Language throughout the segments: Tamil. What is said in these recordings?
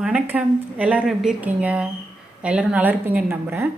வணக்கம். எல்லாரும் எப்படி இருக்கீங்க? எல்லோரும் நல்லா இருப்பீங்கன்னு நம்புகிறேன்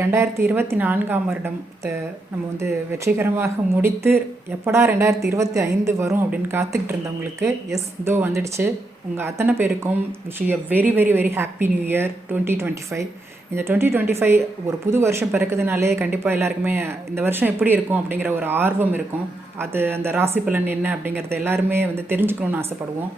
ரெண்டாயிரத்தி இருபத்தி நான்காம் வருடத்தை நம்ம வந்து வெற்றிகரமாக முடித்து எப்படா ரெண்டாயிரத்தி இருபத்தி ஐந்து வரும் அப்படின்னு காத்துக்கிட்டு இருந்தவங்களுக்கு எஸ் இதோ வந்துடுச்சு. உங்கள் அத்தனை பேருக்கும் wish you very very very happy new year twenty twenty five இந்த டுவெண்ட்டி டுவெண்ட்டி ஃபைவ் ஒரு புது வருஷம் பிறக்குதுனாலே கண்டிப்பாக எல்லாருக்குமே இந்த வருஷம் எப்படி இருக்கும் அப்படிங்கிற ஒரு ஆர்வம் இருக்கும். அது அந்த ராசி பலன் என்ன அப்படிங்கிறத எல்லாருமே வந்து தெரிஞ்சுக்கணும்னு ஆசைப்படுவோம்.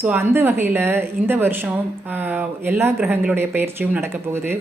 ஸோ அந்த வகையில் இந்த வருஷம் எல்லா கிரகங்களுடைய பயிற்சியும் நடக்க போகுது.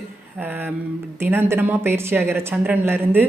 தினம் தினமாக பயிற்சியாகிற ஆகிற இருந்து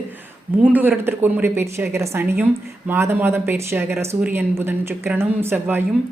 மூன்று வருடத்திற்கு ஒரு முறை பயிற்சியாகிற சனியும் மாதம் மாதம் பயிற்சியாகிற சூரியன் புதன் சுக்கிரனும் செவ்வாயும்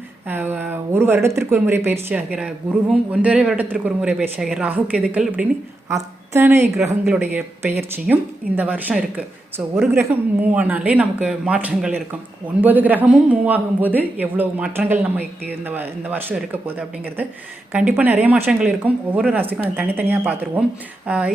ஒரு வருடத்திற்கு ஒரு முறை பயிற்சியாகிற குருவும் ஒன்றரை வருடத்திற்கு ஒரு முறை பயிற்சியாகிற ராகு கேதுக்கள் அப்படின்னு அத்தனை கிரகங்களுடைய பயிற்சியும் இந்த வருஷம் இருக்குது ஸோ ஒரு கிரகம் மூவ் ஆனாலே நமக்கு மாற்றங்கள் இருக்கும். ஒன்பது கிரகமும் மூவ் ஆகும்போது எவ்வளோ மாற்றங்கள் நமக்கு இந்த வ- இந்த வருஷம் இருக்க போகுது அப்படிங்கிறது கண்டிப்பாக நிறைய மாற்றங்கள் இருக்கும். ஒவ்வொரு ராசிக்கும் அதை தனித்தனியாக பார்த்துருவோம்.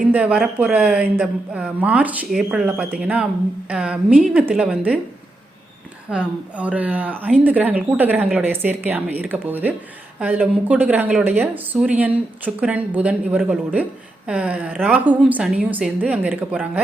இந்த வரப்போகிற இந்த மார்ச் ஏப்ரலில் பார்த்திங்கன்னா மீனத்தில் வந்து ஒரு ஐந்து கிரகங்கள் கூட்ட கிரகங்களுடைய சேர்க்கை அமை இருக்க போகுது. அதில் முக்கூட்டு கிரகங்களுடைய சூரியன் சுக்கிரன் புதன் இவர்களோடு ராகுவும் சனியும் சேர்ந்து அங்கே இருக்க போகிறாங்க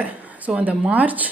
ஸோ அந்த மார்ச்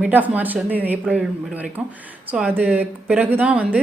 மிட் ஆஃப் மார்ச்லேருந்து ஏப்ரல் மிட் வரைக்கும். ஸோ அது பிறகு தான் வந்து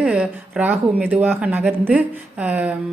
ராகு மெதுவாக நகர்ந்து um,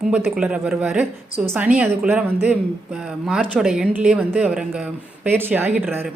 கும்பத்துக்குள்ளார கும்பத்துக்குள்ளே வருவார். ஸோ சனி அதுக்குள்ளே வந்து uh, மார்ச்சோட எண்ட்லேயே வந்து அவர் அங்கே பயிற்சி ஆகிடுறாரு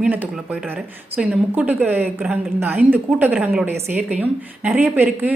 மீனத்துக்குள்ளே போயிடுறாரு. ஸோ இந்த முக்கூட்டு கிரகங்கள் இந்த ஐந்து கூட்ட கிரகங்களுடைய சேர்க்கையும் நிறைய பேருக்கு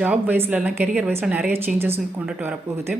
ஜாப் வைஸ்லலாம் கெரியர் வைஸில் நிறைய சேஞ்சஸ் கொண்டுட்டு வரப்போகுது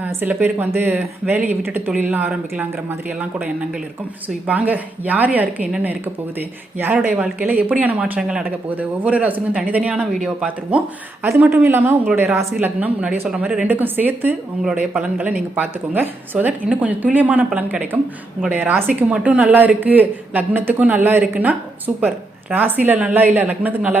சில பேருக்கு வந்து வேலையை விட்டுட்டு தொழிலெலாம் ஆரம்பிக்கலாங்கிற மாதிரியெல்லாம் கூட எண்ணங்கள் இருக்கும். ஸோ வாங்க யார் யாருக்கு என்னென்ன இருக்க போகுது யாருடைய வாழ்க்கையில் எப்படியான மாற்றங்கள் நடக்க போகுது ஒவ்வொரு ராசிக்கும் தனித்தனியான வீடியோவை பார்த்துருவோம் அது மட்டும் இல்லாமல் உங்களுடைய ராசி லக்னம் முன்னாடியே சொல்கிற மாதிரி ரெண்டுக்கும் சேர்த்து உங்களுடைய பலன்களை நீங்கள் பார்த்துக்கோங்க ஸோ தட் இன்னும் கொஞ்சம் துல்லியமான பலன் கிடைக்கும். உங்களுடைய ராசிக்கு மட்டும் நல்லா இருக்குது லக்னத்துக்கும் நல்லா இருக்குன்னா சூப்பர் ராசியில் நல்லா இல்லை லக்னத்துக்கு நல்லா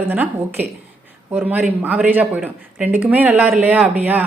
இருந்ததுன்னா ஓகே ஒரு மாதிரி ஆவரேஜாக போயிடும். ரெண்டுக்குமே நல்லா இல்லையா அப்படியா?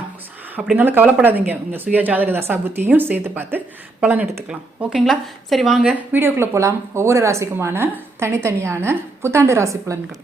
அப்படின்னாலும் கவலைப்படாதீங்க. உங்கள் சுய ஜாதக தசா புத்தியும் சேர்த்து பார்த்து பலன் எடுத்துக்கலாம். ஓகேங்களா? சரி வாங்க. வீடியோக்குள்ளே போகலாம் ஒவ்வொரு ராசிக்குமான தனித்தனியான புத்தாண்டு ராசி பலன்கள்.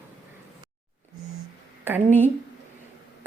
கன்னி.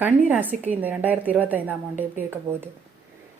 கன்னி ராசிக்கு இந்த ரெண்டாயிரத்தி இருபத்தைந்தாம் ஆண்டு எப்படி இருக்க போகுது?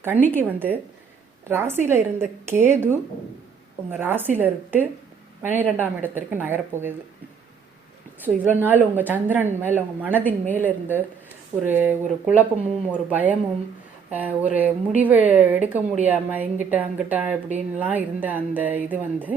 கன்னிக்கு வந்து ராசியில் இருந்த கேது உங்கள் ராசியில் விட்டு பன்னிரெண்டாம் இடத்திற்கு நகரப்போகுது. ஸோ இவ்வளோ நாள் உங்கள் சந்திரன் மேலே உங்கள் மனதின் மேலே இருந்த ஒரு ஒரு குழப்பமும் ஒரு பயமும் ஒரு முடிவு எடுக்க முடியாமல் இங்கிட்ட அங்கிட்ட அப்படின்லாம் இருந்த அந்த இது வந்து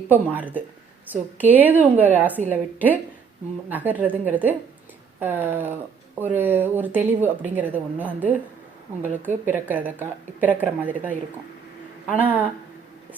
இப்போ மாறுது. ஸோ கேது உங்கள் ராசியில் விட்டு நகர்றதுங்கிறது ஒரு ஒரு தெளிவு அப்படிங்கிறது ஒன்று வந்து உங்களுக்கு பிறக்கிறதுக்கா பிறக்கிற மாதிரி தான் இருக்கும். ஆனால்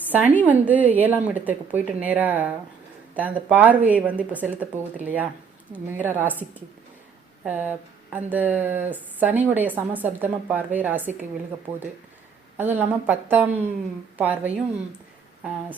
சனி வந்து ஏழாம் இடத்துக்கு போயிட்டு நேராக அந்த பார்வையை வந்து இப்போ செலுத்த போகுது இல்லையா? நேராக ராசிக்கு. அந்த சனியுடைய சமசப்தம பார்வை ராசிக்கு விழுக போகுது. அதுவும் இல்லாமல் பத்தாம் பார்வையும்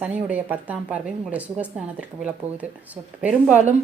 சனியுடைய பத்தாம் பார்வையும் உங்களுடைய சுகஸ்தானத்திற்கு விழப்போகுது ஸோ பெரும்பாலும்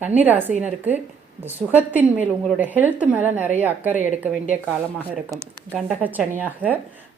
கன்னி ராசியினருக்கு இந்த சுகத்தின் மேல் உங்களுடைய ஹெல்த் மேலே நிறைய அக்கறை எடுக்க வேண்டிய காலமாக இருக்கும். கண்டக சனியாக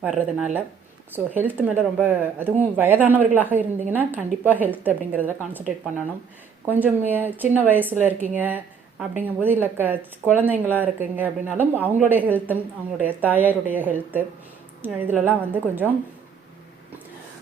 வர்றதுனால. ஸோ ஹெல்த் மேலே ரொம்ப அதுவும் வயதானவர்களாக இருந்தீங்கன்னா கண்டிப்பாக ஹெல்த் அப்படிங்கிறதுல கான்சன்ட்ரேட் பண்ணணும். கொஞ்சம் சின்ன வயசில் இருக்கீங்க அப்படிங்கும்போது இல்லை க குழந்தைங்களா இருக்கீங்க அப்படின்னாலும் அவங்களுடைய ஹெல்த்தும் அவங்களுடைய தாயாருடைய ஹெல்த்து இதிலலாம் வந்து கொஞ்சம்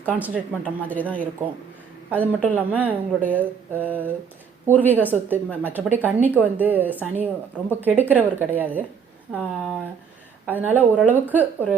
கான்சன்ட்ரேட் பண்ணுற மாதிரி தான் இருக்கும். அது மட்டும் இல்லாமல் உங்களுடைய பூர்வீக சொத்து மற்றபடி கண்ணிக்கு வந்து சனி ரொம்ப கெடுக்கிறவர் கிடையாது. அதனால் அதனால ஓரளவுக்கு ஒரு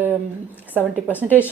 செவன்ட்டி பர்சன்டேஜ்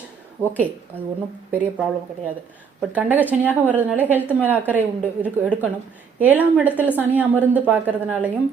ஓகே அது ஒன்றும் பெரிய ப்ராப்ளம் கிடையாது. பட் கண்டக சனியாக வர்றதுனால ஹெல்த் மேலே அக்கறை உண்டு இருக்கு எடுக்கணும். ஏழாம் இடத்துல சனி அமர்ந்து பார்க்கறதுனாலையும்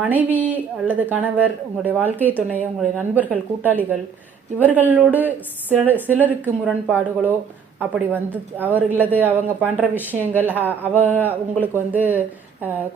மனைவி அல்லது கணவர் உங்களுடைய வாழ்க்கை துணை உங்களுடைய நண்பர்கள் கூட்டாளிகள் இவர்களோடு சில சிலருக்கு முரண்பாடுகளோ அப்படி வந்து அவர்களது அவங்க பண்ணுற விஷயங்கள் அவ உங்களுக்கு வந்து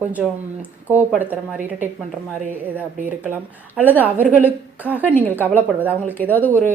கொஞ்சம் கோவப்படுத்துகிற மாதிரி இரிட்டேட் பண்ணுற மாதிரி இது அப்படி இருக்கலாம். அல்லது அவர்களுக்காக நீங்கள் கவலைப்படுவது அவங்களுக்கு ஏதாவது ஒரு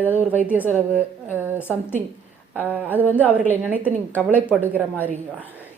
ஏதாவது ஒரு வைத்திய செலவு சம்திங் அது வந்து அவர்களை நினைத்து நீங்கள் கவலைப்படுகிற மாதிரி.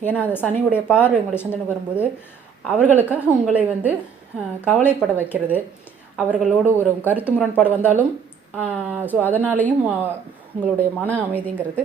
ஏன்னா அந்த சனியுடைய பார்வை உங்களுடைய சிந்தனை வரும்போது அவர்களுக்காக உங்களை வந்து கவலைப்பட வைக்கிறது. அவர்களோடு ஒரு கருத்து முரண்பாடு வந்தாலும் ஸோ அதனாலேயும் உங்களுடைய மன அமைதிங்கிறது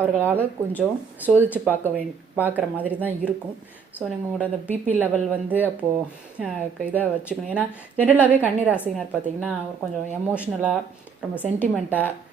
அவர்களால் கொஞ்சம் சோதித்து பார்க்க வே பார்க்குற மாதிரி தான் இருக்கும். ஸோ நீங்கள் உங்களோட அந்த பிபி லெவல் வந்து அப்போது இதாக வச்சுக்கணும். ஏன்னா ஜென்ரலாகவே கண்ணீராசினர் பார்த்தீங்கன்னா அவர் கொஞ்சம் எமோஷ்னலாக ரொம்ப சென்டிமெண்ட்டாக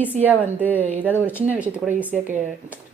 ஈஸியாக வந்து ஏதாவது ஒரு சின்ன விஷயத்துக்கு கூட ஈஸியாக கே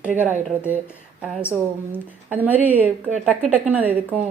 ட்ரிகர் ஆகிடுறது ஸோ அந்த மாதிரி டக்கு டக்குன்னு அது எதுக்கும்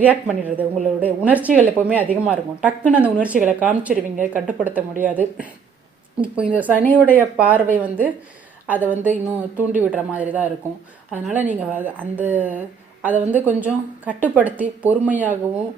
ரியாக்ட் பண்ணிடுறது. உங்களுடைய உணர்ச்சிகள் எப்போவுமே அதிகமாக இருக்கும். டக்குன்னு அந்த உணர்ச்சிகளை காமிச்சிடுவீங்க கட்டுப்படுத்த முடியாது. இப்போ இந்த சனியுடைய பார்வை வந்து அதை வந்து இன்னும் தூண்டி விடுற மாதிரி தான் இருக்கும். அதனால் நீங்கள் அந்த அதை வந்து கொஞ்சம் கட்டுப்படுத்தி பொறுமையாகவும்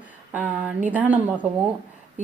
நிதானமாகவும்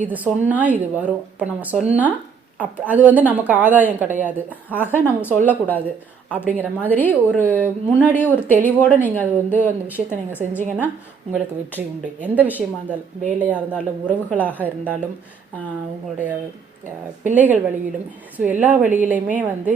இது சொன்னால் இது வரும். இப்போ நம்ம சொன்னால் அப் அது வந்து நமக்கு ஆதாயம் கிடையாது. ஆக நம்ம சொல்லக்கூடாது. அப்படிங்கிற மாதிரி ஒரு முன்னாடியே ஒரு தெளிவோடு நீங்கள் அது வந்து அந்த விஷயத்தை நீங்கள் செஞ்சீங்கன்னா உங்களுக்கு வெற்றி உண்டு. எந்த விஷயமா இருந்தாலும் வேலையாக இருந்தாலும் உறவுகளாக இருந்தாலும் உங்களுடைய பிள்ளைகள் வழியிலும் ஸோ எல்லா வழியிலையுமே வந்து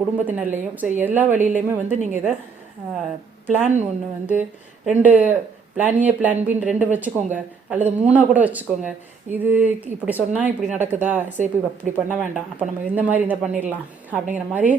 குடும்பத்தினர்லேயும் சரி எல்லா வழியிலையுமே வந்து நீங்கள் இதை பிளான் ஒன்று வந்து ரெண்டு பிளான் ஏ பிளான் பின்னு ரெண்டு வச்சுக்கோங்க. அல்லது மூணாக கூட வச்சுக்கோங்க. இது இப்படி சொன்னால் இப்படி நடக்குதா? சரி இப்போ அப்படி பண்ண வேண்டாம். அப்போ நம்ம இந்த மாதிரி இந்த பண்ணிடலாம். அப்படிங்கிற மாதிரி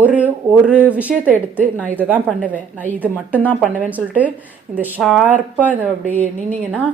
ஒரு ஒரு விஷயத்தை எடுத்து நான் இதை தான் பண்ணுவேன். நான் இது மட்டும்தான் பண்ணுவேன்னு சொல்லிட்டு இந்த ஷார்ப்பாக இந்த அப்படி நின்னீங்கன்னா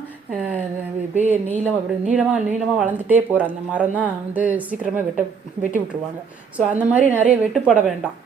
இப்படியே நீளம் அப்படி நீளமாக நீளமாக வளர்ந்துட்டே போகிற அந்த மரம் தான் வந்து சீக்கிரமாக வெட்ட வெட்டி விட்டுருவாங்க. ஸோ அந்த மாதிரி நிறைய வெட்டுப்பட வேண்டாம்.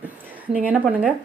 நீங்கள் என்ன பண்ணுங்கள்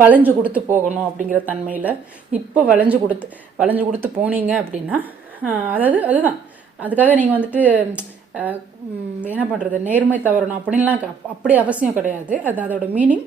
வளைஞ்சு கொடுத்து போகணும் அப்படிங்கிற தன்மையில் இப்போ வளைஞ்சு கொடுத்து வளைஞ்சு கொடுத்து போனீங்க அப்படின்னா அதாவது அதுதான். அதுக்காக நீங்கள் வந்துட்டு என்ன பண்ணுறது நேர்மை தவறணும் அப்படின்லாம் அப்படி அவசியம் கிடையாது. அது அதோட மீனிங்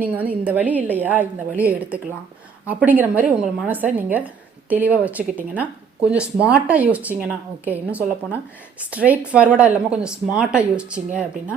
நீங்கள் வந்து இந்த வழி இல்லையா? இந்த வழியை எடுத்துக்கலாம். அப்படிங்கிற மாதிரி உங்கள் மனசை நீங்கள் தெளிவாக வச்சுக்கிட்டிங்கன்னா கொஞ்சம் ஸ்மார்ட்டாக யோசிச்சிங்கன்னா ஓகே இன்னும் சொல்லப்போனால் ஸ்ட்ரெயிட் ஃபார்வர்டாக இல்லாமல் கொஞ்சம் ஸ்மார்ட்டாக யோசிச்சிங்க அப்படின்னா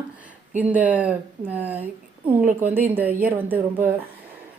இந்த உங்களுக்கு வந்து இந்த இயர் வந்து ரொம்ப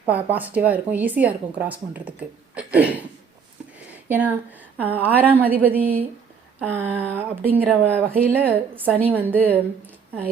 பா பாசிட்டிவாக இருக்கும் ஈஸியாக இருக்கும் கிராஸ் பண்ணுறதுக்கு ஏன்னா ஆறாம் அதிபதி அப்படிங்கிற வகையில் சனி வந்து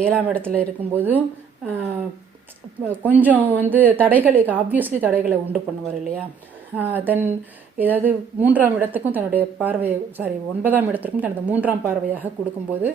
ஏழாம் இடத்துல இருக்கும்போது கொஞ்சம் வந்து தடைகளை ஆப்வியஸ்லி தடைகளை உண்டு பண்ணுவார் இல்லையா? தென் ஏதாவது மூன்றாம் இடத்துக்கும் தன்னுடைய பார்வை சாரி ஒன்பதாம் இடத்திற்கும் தனது மூன்றாம் பார்வையாக கொடுக்கும்போது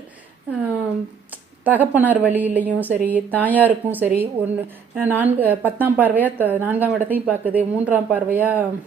தகப்பனார் வழியிலையும் சரி தாயாருக்கும் சரி ஒன்று நான்கு பத்தாம் பார்வையாக த நான்காம் இடத்தையும் பார்க்குது மூன்றாம் பார்வையாக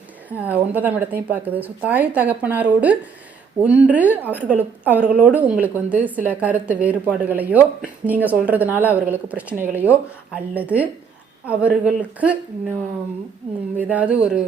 ஒன்பதாம் இடத்தையும் பார்க்குது. ஸோ தாய் தகப்பனாரோடு ஒன்று அவர்களுக்கு அவர்களோடு உங்களுக்கு வந்து சில கருத்து வேறுபாடுகளையோ நீங்கள் சொல்கிறதுனால அவர்களுக்கு பிரச்சனைகளையோ அல்லது அவர்களுக்கு ஏதாவது ஒரு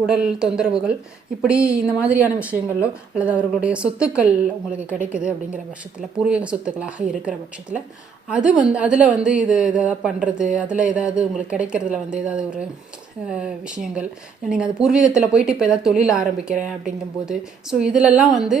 உடல் தொந்தரவுகள் இப்படி இந்த மாதிரியான விஷயங்களோ அல்லது அவர்களுடைய சொத்துக்கள் உங்களுக்கு கிடைக்குது அப்படிங்கிற பட்சத்தில் பூர்வீக சொத்துக்களாக இருக்கிற பட்சத்தில் அது வந்து அதில் வந்து இது எதாவது பண்ணுறது அதில் ஏதாவது உங்களுக்கு கிடைக்கிறதுல வந்து ஏதாவது ஒரு விஷயங்கள். நீங்கள் அது பூர்வீகத்தில் போயிட்டு இப்போ ஏதாவது தொழில் ஆரம்பிக்கிறேன் அப்படிங்கும்போது ஸோ இதிலெல்லாம் வந்து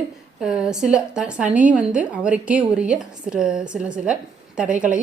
சில த சனி வந்து அவருக்கே உரிய சில சில சில தடைகளை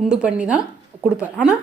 உண்டு பண்ணி தான் கொடுப்பார். ஆனால்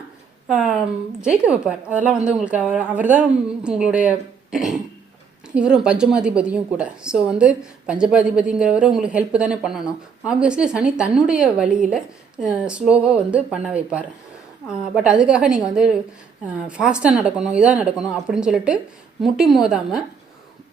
ஜெயிக்க வைப்பார். அதெல்லாம் வந்து உங்களுக்கு அவர் அவர் தான் உங்களுடைய இவரும் பஞ்சமாதிபதியும் கூட. ஸோ வந்து பஞ்சமாதிபதிங்கிறவரை உங்களுக்கு ஹெல்ப் தானே பண்ணணும். ஆப்வியஸ்லி சனி தன்னுடைய வழியில் ஸ்லோவாக வந்து பண்ண வைப்பார். பட் அதுக்காக நீங்கள் வந்து ஃபாஸ்ட்டாக நடக்கணும் இதாக நடக்கணும் அப்படின்னு சொல்லிட்டு முட்டி மோதாமல்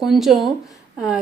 கொஞ்சம்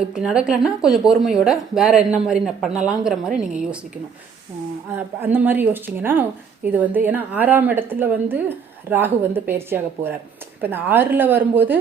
இப்படி நடக்கலைன்னா கொஞ்சம் பொறுமையோட வேறு என்ன மாதிரி நான் பண்ணலாங்கிற மாதிரி நீங்கள் யோசிக்கணும். அந்த மாதிரி யோசிச்சிங்கன்னா இது வந்து ஏன்னா ஆறாம் இடத்துல வந்து ராகு வந்து பயிற்சியாக போகிறார் இப்போ இந்த ஆறில் வரும்போது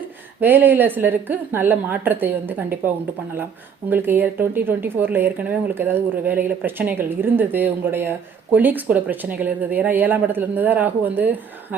வேலையில் சிலருக்கு நல்ல மாற்றத்தை வந்து கண்டிப்பாக உண்டு பண்ணலாம். உங்களுக்கு டுவெண்ட்டி டுவெண்ட்டி ஃபோரில் ஏற்கனவே உங்களுக்கு ஏதாவது ஒரு வேலையில் பிரச்சனைகள் இருந்தது உங்களுடைய கொலீக்ஸ் கூட பிரச்சனைகள் இருந்தது. ஏன்னா ஏழாம் இடத்துல இருந்து தான் ராகு வந்து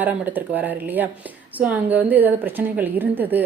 ஆறாம் இடத்திற்கு வராரு இல்லையா? ஸோ அங்கே வந்து ஏதாவது பிரச்சனைகள் இருந்தது.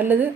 அல்லது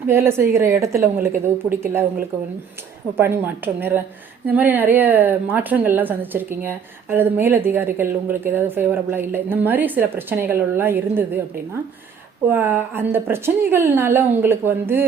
வேலை செய்கிற இடத்துல உங்களுக்கு எதுவும் பிடிக்கல உங்களுக்கு பணி மாற்றம் நிற இந்த மாதிரி நிறைய மாற்றங்கள்லாம் சந்திச்சிருக்கீங்க. அல்லது மேலதிகாரிகள் உங்களுக்கு ஏதாவது ஃபேவரபுளாக இல்லை. இந்த மாதிரி சில பிரச்சனைகள்லாம் இருந்தது அப்படின்னா அந்த பிரச்சனைகள்னால உங்களுக்கு வந்து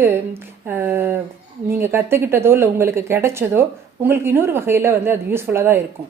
நீங்கள் கற்றுக்கிட்டதோ இல்லை உங்களுக்கு கிடைச்சதோ உங்களுக்கு இன்னொரு வகையில் வந்து அது யூஸ்ஃபுல்லாக தான் இருக்கும்.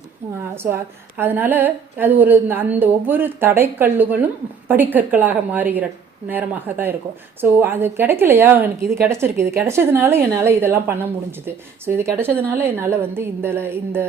ஸோ அதனால் அது ஒரு அந்த ஒவ்வொரு தடைக்கல்லுகளும் படிக்கற்களாக மாறுகிற நேரமாக தான் இருக்கும். ஸோ அது கிடைக்கலையா? எனக்கு இது கிடச்சிருக்கு. இது கிடைச்சதுனால என்னால் இதெல்லாம் பண்ண முடிஞ்சுது. ஸோ இது கிடைச்சதுனால என்னால் வந்து இந்த இந்த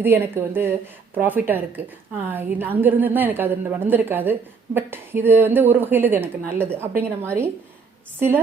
இது எனக்கு வந்து ப்ராஃபிட்டாக இருக்குது அங்கேருந்து தான் எனக்கு அது நடந்திருக்காது. பட் இது வந்து ஒரு வகையில் இது எனக்கு நல்லது அப்படிங்கிற மாதிரி சில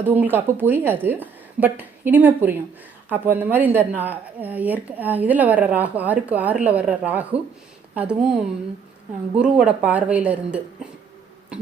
அது உங்களுக்கு அப்போ புரியாது. பட் இனிமேல் புரியும். அப்போ அந்த மாதிரி இந்த ஏற்க இதில் வர்ற ராகு ஆறுக்கு ஆறில் வர்ற ராகு அதுவும் குருவோட பார்வையிலிருந்து.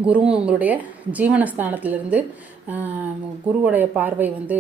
குருவும் உங்களுடைய ஜீவனஸ்தானத்திலிருந்து குருவோடைய குருவுடைய பார்வை வந்து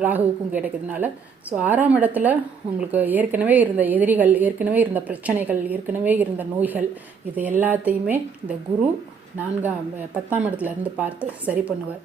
ராகுவுக்கும் கிடைக்கிறதுனால ஸோ ஆறாம் இடத்துல உங்களுக்கு ஏற்கனவே இருந்த எதிரிகள் ஏற்கனவே இருந்த பிரச்சனைகள் ஏற்கனவே இருந்த நோய்கள் இது எல்லாத்தையுமே இந்த குரு நான்காம் பத்தாம் இடத்துல இருந்து பார்த்து சரி பண்ணுவார்.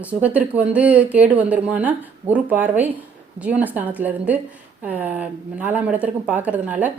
சுகத்திற்கு வந்து கேடு வந்துருமானா குரு பார்வை ஜீவனஸ்தானத்திலிருந்து நாலாம் இடத்திற்கும் பார்க்கறதுனால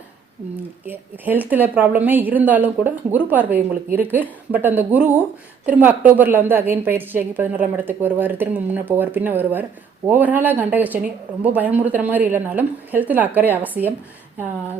ஹெல்த்தில் ப்ராப்ளமே இருந்தாலும் கூட குரு பார்வை உங்களுக்கு இருக்குது பட் அந்த குருவும் திரும்ப அக்டோபரில் வந்து அகைன் பயிற்சியாகி பதினோராம் இடத்துக்கு வருவார். திரும்ப முன்னே போவார் பின்ன வருவார். ஓவராலாக கண்டகச்சனி ரொம்ப பயமுறுத்துகிற மாதிரி இல்லைனாலும் ஹெல்த்தில் அக்கறை அவசியம்.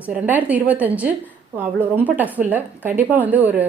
ஸோ ரெண்டாயிரத்தி இருபத்தஞ்சு அவ்வளோ ரொம்ப டஃப் இல்லை. கண்டிப்பாக வந்து ஒரு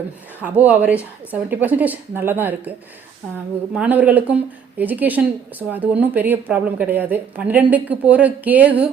அபோவ் ஆவரேஜ் செவன்ட்டி பர்சன்டேஜ் நல்லா தான் இருக்குது மாணவர்களுக்கும் எஜுகேஷன் ஸோ அது ஒன்றும் பெரிய ப்ராப்ளம் கிடையாது. பன்னிரெண்டுக்கு போகிற கேது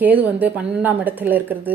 கேது வந்து பன்னெண்டாம் இடத்துல இருக்கிறது.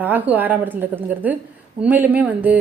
ராகு ஆறாம் இடத்துல இருக்கிறதுங்கிறது உண்மையிலுமே வந்து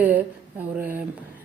ஒரு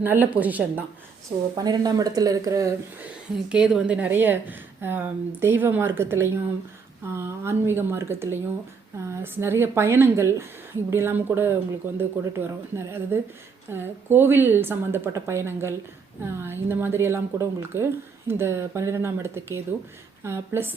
நல்ல பொசிஷன் தான். ஸோ பன்னிரெண்டாம் இடத்துல இருக்கிற கேது வந்து நிறைய தெய்வ மார்க்கத்துலேயும் ஆன்மீக மார்க்கத்துலேயும் நிறைய பயணங்கள் இப்படி கூட உங்களுக்கு வந்து கொண்டுட்டு வரும். நிறைய அதாவது கோவில் சம்மந்தப்பட்ட பயணங்கள் இந்த மாதிரியெல்லாம் கூட உங்களுக்கு இந்த பன்னிரெண்டாம் இடத்து கேது ப்ளஸ்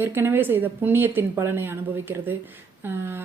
ஏற்கனவே செய்த புண்ணியத்தின் பலனை அனுபவிக்கிறது.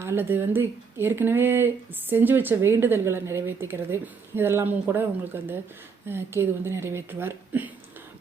அல்லது வந்து ஏற்கனவே செஞ்சு வச்ச வேண்டுதல்களை நிறைவேற்றிக்கிறது. இதெல்லாமும் கூட உங்களுக்கு அந்த கேது வந்து நிறைவேற்றுவார்.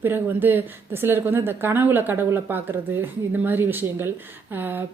பிறகு வந்து இந்த சிலருக்கு வந்து இந்த கனவுல கடவுளை பார்க்குறது இந்த மாதிரி விஷயங்கள்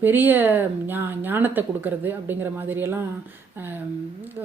பெரிய ஞா ஞானத்தை கொடுக்கறது அப்படிங்கிற மாதிரியெல்லாம்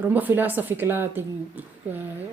ரொம்ப ஃபிலாசபிக்கலாக திங்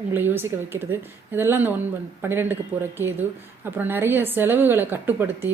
உங்களை யோசிக்க வைக்கிறது. இதெல்லாம் இந்த ஒன் பன்னிரெண்டுக்கு போகிற கேது. அப்புறம் நிறைய செலவுகளை கட்டுப்படுத்தி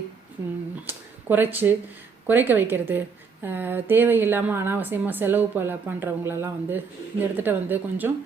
குறைச்சி குறைக்க வைக்கிறது. தேவையில்லாமல் அனாவசியமாக செலவு பல பண்ணுறவங்களெல்லாம் வந்து இந்த இடத்துட்ட வந்து கொஞ்சம்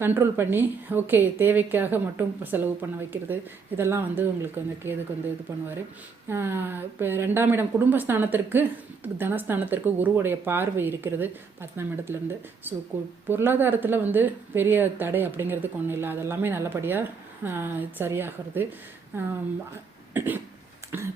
கண்ட்ரோல் பண்ணி ஓகே தேவைக்காக மட்டும் செலவு பண்ண வைக்கிறது. இதெல்லாம் வந்து உங்களுக்கு வந்து கேதுக்கு வந்து இது பண்ணுவார். இப்போ ரெண்டாம் இடம் குடும்பஸ்தானத்திற்கு தனஸ்தானத்திற்கு குருவுடைய பார்வை இருக்கிறது பத்தாம் இடத்துலேருந்து. ஸோ பொருளாதாரத்தில் வந்து பெரிய தடை அப்படிங்கிறதுக்கு ஒன்றும் இல்லை. அதெல்லாமே நல்லபடியாக சரியாகிறது.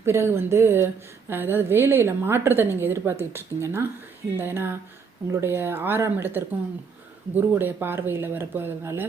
பிறகு வந்து அதாவது வேலையில் மாற்றத்தை நீங்கள் எதிர்பார்த்துக்கிட்டு இருக்கீங்கன்னா இந்த ஏன்னா உங்களுடைய ஆறாம் இடத்திற்கும் குருவுடைய பார்வையில் வரப்போகிறதுனால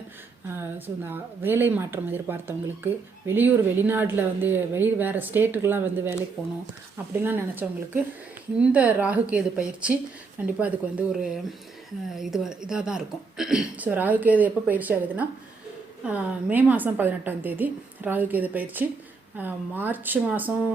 ஸோ இந்த வேலை மாற்றம் எதிர்பார்த்தவங்களுக்கு வெளியூர் வெளிநாட்டில் வந்து வெளி வேறு ஸ்டேட்டுக்கெலாம் வந்து வேலைக்கு போகணும் அப்படிலாம் நினச்சவங்களுக்கு இந்த ராகு கேது பயிற்சி கண்டிப்பாக அதுக்கு வந்து ஒரு இது இதாக தான் இருக்கும். ஸோ ராகு கேது எப்போ பயிற்சி ஆகுதுன்னா மே மாதம் பதினெட்டாம் தேதி ராகு கேது பயிற்சி. மார்ச் மாதம்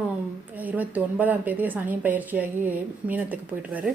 இருபத்தி ஒன்பதாம் தேதி சனியும் பயிற்சியாகி மீனத்துக்கு போயிட்டுறாரு.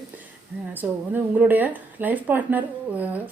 ஸோ வந்து உங்களுடைய லைஃப் பார்ட்னர்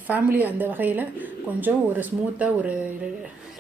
ஃபேமிலி அந்த வகையில் கொஞ்சம் ஒரு ஸ்மூத்தாக ஒரு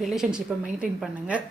ரிலேஷன்ஷிப்பை மெயின்டைன் பண்ணுங்கள்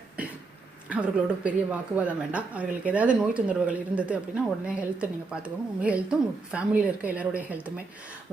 அவர்களோட பெரிய வாக்குவாதம் வேண்டாம். அவர்களுக்கு ஏதாவது நோய் தொந்தரவுகள் இருந்தது அப்படின்னா உடனே ஹெல்த்தை நீங்கள் பார்த்துக்கோங்க உங்கள் ஹெல்த்தும் உங்கள் ஃபேமிலியில் இருக்க எல்லாருடைய ஹெல்த்துமே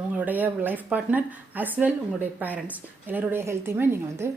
உங்களுடைய லைஃப் பார்ட்னர் அஸ் வெல் உங்களுடைய பேரண்ட்ஸ் எல்லாருடைய ஹெல்த்தையுமே நீங்கள் வந்து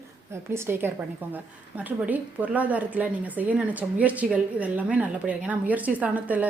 ப்ளீஸ் டேக் கேர் பண்ணிக்கோங்க. மற்றபடி பொருளாதாரத்தில் நீங்கள் செய்ய நினச்ச முயற்சிகள் இதெல்லாமே நல்லபடியாக இருக்கும் ஏன்னா முயற்சி ஸ்தானத்தில்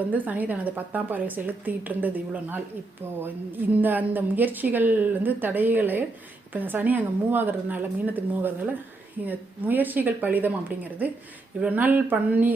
வந்து சனி தனது பத்தாம் பார்வை செலுத்திட்டு இருந்தது இவ்வளோ நாள். இப்போது இந்த அந்த முயற்சிகள் வந்து தடைகளை இப்போ இந்த சனி அங்கே மூவ் ஆகுறதுனால மீனத்துக்கு மூவ் ஆகிறதுனால இந்த முயற்சிகள் பலிதம் அப்படிங்கிறது இவ்வளோ நாள் பண்ணி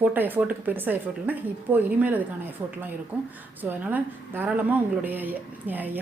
போட்ட எஃபோர்ட்டுக்கு பெருசாக எஃபோர்ட் இல்லைனா இப்போது இனிமேல் அதுக்கான எஃபோர்ட்லாம் இருக்கும். ஸோ அதனால் தாராளமாக உங்களுடைய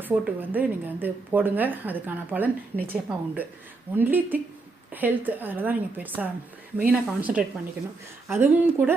எஃபோர்ட்டு வந்து நீங்கள் வந்து போடுங்க. அதுக்கான பலன் நிச்சயமாக உண்டு. ஒன்லி திக் ஹெல்த் அதில் தான் நீங்கள் பெருசாக மெயினாக கான்சென்ட்ரேட் பண்ணிக்கணும். அதுவும் கூட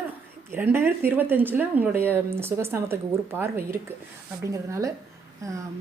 ரெண்டாயிரத்தி இருபத்தஞ்சில் உங்களுடைய சுகஸ்தானத்துக்கு ஒரு பார்வை இருக்குது அப்படிங்கிறதுனால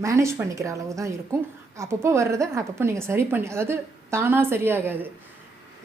மேனேஜ் பண்ணிக்கிற அளவு தான் இருக்கும். அப்பப்போ வர்றதை அப்பப்போ நீங்கள் சரி பண்ணி அதாவது தானாக சரியாகாது.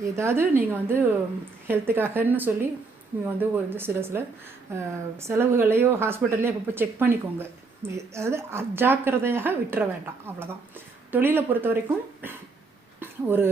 ஏதாவது நீங்கள் வந்து ஹெல்த்துக்காகன்னு சொல்லி நீங்கள் வந்து ஒரு சில சில செலவுகளையோ ஹாஸ்பிட்டல்லையோ அப்பப்போ செக் பண்ணிக்கோங்க. அதாவது அஜாக்கிரதையாக விட்டுற வேண்டாம். அவ்வளோதான் தொழிலை பொறுத்த வரைக்கும் ஒரு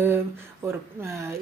ஒரு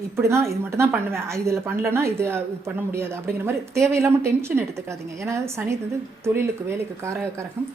இப்படி தான் இது மட்டும் தான் பண்ணுவேன். இதில் பண்ணலன்னா இது பண்ண முடியாது. அப்படிங்கிற மாதிரி தேவையில்லாமல் டென்ஷன் எடுத்துக்காதீங்க. ஏன்னா சனி வந்து தொழிலுக்கு வேலைக்கு காரக கரகம்.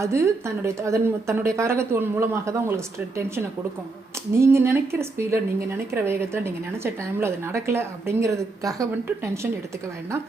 அது தன்னுடைய அதன் தன்னுடைய காரகத்துவம் மூலமாக தான் உங்களுக்கு ஸ்ட்ரெ டென்ஷனை கொடுக்கும். நீங்கள் நினைக்கிற ஸ்பீடில் நீங்கள் நினைக்கிற வேகத்தில் நீங்கள் நினச்ச டைமில் அது நடக்கலை அப்படிங்கிறதுக்காக வந்துட்டு டென்ஷன் எடுத்துக்க வேண்டாம்.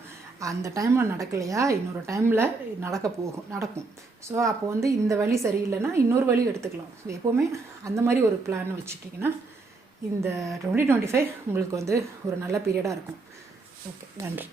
அந்த டைமில் நடக்கலையா இன்னொரு டைமில் நடக்க போகும் நடக்கும். ஸோ அப்போ வந்து இந்த வழி சரியில்லைன்னா இன்னொரு வழி எடுத்துக்கலாம். எப்போவுமே அந்த மாதிரி ஒரு பிளான் வச்சுட்டிங்கன்னா இந்த டுவெண்ட்டி டுவெண்ட்டி ஃபைவ் உங்களுக்கு வந்து ஒரு நல்ல பீரியடாக இருக்கும். ஓகே நன்றி.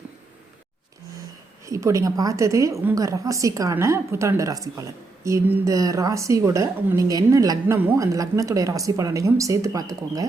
இப்போ நீங்கள் பார்த்தது உங்கள் ராசிக்கான புத்தாண்டு ராசி பலன். இந்த ராசியோட உங்கள் நீங்கள் என்ன லக்னமோ அந்த லக்னத்துடைய ராசி பலனையும் சேர்த்து பார்த்துக்கோங்க.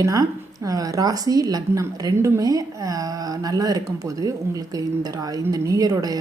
ஏன்னா ராசி லக்னம் ரெண்டுமே நல்லா இருக்கும்போது உங்களுக்கு இந்த ரா இந்த நியூ இயரோடைய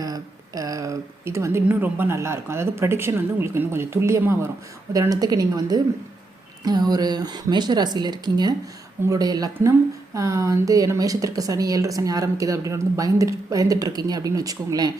இது வந்து இன்னும் ரொம்ப நல்லா இருக்கும். அதாவது ப்ரடிக்ஷன் வந்து உங்களுக்கு இன்னும் கொஞ்சம் துல்லியமாக வரும். உதாரணத்துக்கு நீங்கள் வந்து ஒரு மேஷ ராசியில் இருக்கீங்க. உங்களுடைய லக்னம் வந்து ஏன்னா மேஷத்திற்கு சனி ஏழரை சனி ஆரம்பிக்குது அப்படின்னு வந்து பயந்துட்டு பயந்துட்டுருக்கீங்க அப்படின்னு வச்சுக்கோங்களேன்.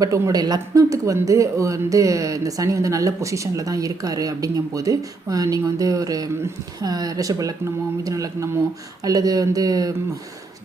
பட் உங்களுடைய லக்னத்துக்கு வந்து வந்து இந்த சனி வந்து நல்ல பொசிஷனில் தான் இருக்கார் அப்படிங்கும்போது நீங்கள் வந்து ஒரு ரிஷப லக்னமோ மிதுன லக்னமோ அல்லது வந்து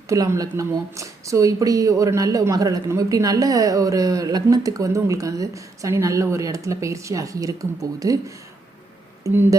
துலாம் லக்னமோ ஸோ இப்படி ஒரு நல்ல மகர லக்னமோ இப்படி நல்ல ஒரு லக்னத்துக்கு வந்து உங்களுக்கு வந்து சனி நல்ல ஒரு இடத்துல பயிற்சியாகி இருக்கும்போது இந்த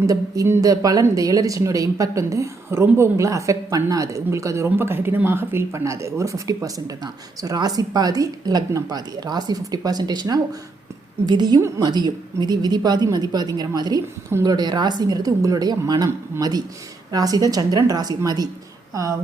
இந்த இந்த பலன் இந்த ஏழரிச்சனியோட இம்பாக்ட் வந்து ரொம்ப உங்களை அஃபெக்ட் பண்ணாது. உங்களுக்கு அது ரொம்ப கடினமாக ஃபீல் பண்ணாது. ஒரு ஃபிஃப்டி பர்சன்ட் தான். ஸோ ராசி பாதி லக்னம் பாதி. ராசி ஃபிஃப்டி பர்சன்டேஜ்னா விதியும் மதியும். விதி விதி பாதி மதி பாதிங்கிற மாதிரி உங்களுடைய ராசிங்கிறது உங்களுடைய மனம் மதி. ராசி தான் சந்திரன் ராசி மதி.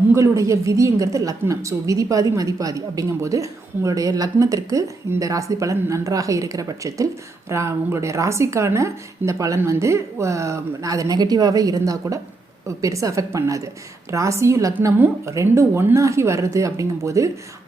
உங்களுடைய விதிங்கிறது லக்னம். ஸோ விதி பாதி மதிப்பாதி அப்படிங்கும்போது உங்களுடைய லக்னத்திற்கு இந்த ராசி பலன் நன்றாக இருக்கிற பட்சத்தில் ரா உங்களுடைய ராசிக்கான இந்த பலன் வந்து அது நெகட்டிவாகவே இருந்தால் கூட பெருசாக அஃபெக்ட் பண்ணாது. ராசியும் லக்னமும் ரெண்டும் ஒன்றாகி வருது அப்படிங்கும்போது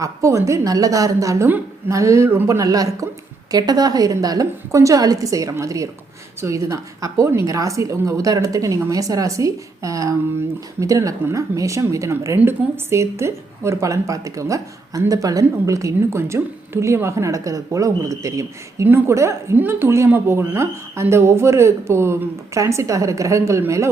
அப்போ வந்து நல்லதாக இருந்தாலும் நல் ரொம்ப நல்லா இருக்கும். கெட்டதாக இருந்தாலும் கொஞ்சம் அழுத்தி செய்கிற மாதிரி இருக்கும். ஸோ இதுதான். அப்போது நீங்கள் ராசி உங்கள் உதாரணத்துக்கு நீங்கள் மேச ராசி ஆம், லக்னம்னா மேஷம் மிதனம். ரெண்டுக்கும் சேர்த்து ஒரு பலன் பார்த்துக்கோங்க. அந்த பலன் உங்களுக்கு இன்னும் கொஞ்சம் துல்லியமாக நடக்கிறது போல் உங்களுக்கு தெரியும். இன்னும் கூட இன்னும் துல்லியமாக போகணும்னா அந்த ஒவ்வொரு இப்போது டிரான்சிட் ஆகிற கிரகங்கள் மேலே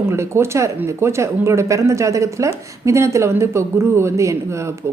உங்களுடைய கோச்சார் இந்த கோச்சார் உங்களுடைய பிறந்த ஜாதகத்தில் மிதனத்தில் வந்து இப்போ குரு வந்து என்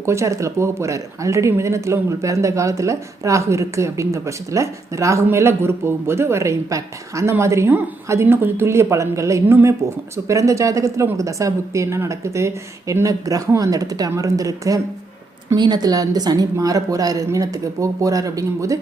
கோச்சாரத்தில் போக போகிறார் ஆல்ரெடி மிதனத்தில் உங்களுக்கு பிறந்த காலத்தில் ராகு இருக்குது அப்படிங்கிற பட்சத்தில் இந்த ராகு மேலே குரு போகும்போது வர்ற இம்பேக்ட் அந்த மாதிரியும் அது இன்னும் கொஞ்சம் துல்லிய பலன்களில் இன்னுமே போகும். ஸோ பிறந்த ஜாதகத்தில் உங்களுக்கு தசாபுக்தி என்ன நடக்குது? என்ன கிரகம் அந்த இடத்துட்டு அமர்ந்திருக்கு? மீனத்தில் வந்து சனி மாற போகிறாரு மீனத்துக்கு போக போகிறாரு அப்படிங்கும்போது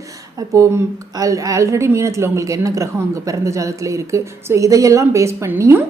இப்போது ஆல் ஆல்ரெடி மீனத்தில் உங்களுக்கு என்ன கிரகம் அங்கே பிறந்த ஜாதகத்தில் இருக்குது ஸோ இதையெல்லாம் பேஸ் பண்ணியும்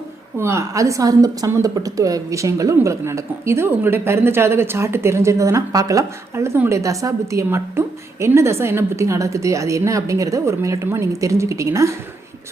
அது சார்ந்த சம்மந்தப்பட்ட விஷயங்களும் உங்களுக்கு நடக்கும். இது உங்களுடைய பிறந்த ஜாதக சாட்டு தெரிஞ்சிருந்ததுன்னா பார்க்கலாம். அல்லது உங்களுடைய தசா புத்தியை மட்டும் என்ன தசா என்ன புத்தி நடக்குது அது என்ன அப்படிங்கிறத ஒரு மேலட்டமாக நீங்கள் தெரிஞ்சுக்கிட்டிங்கன்னா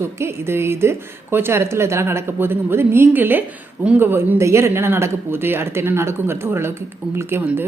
ஓகே இது இது கோச்சாரத்தில் இதெல்லாம் நடக்க போகுதுங்கும்போது நீங்களே உங்கள் இந்த இயர் என்னென்ன நடக்க போகுது அடுத்து என்ன நடக்குங்கிறது ஓரளவுக்கு உங்களுக்கே வந்து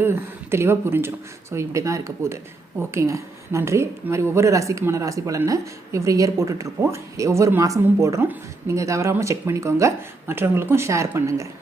தெளிவாக புரிஞ்சிடும் ஸோ இப்படி தான் இருக்க போகுது. ஓகேங்க. நன்றி. இது மாதிரி ஒவ்வொரு ராசிக்குமான ராசி பலனை எவ்ரி இயர் போட்டுட்ருப்போம். ஒவ்வொரு மாதமும் போடுறோம். நீங்கள் தவறாமல் செக் பண்ணிக்கோங்க. மற்றவங்களுக்கும் ஷேர் பண்ணுங்கள்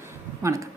வணக்கம்.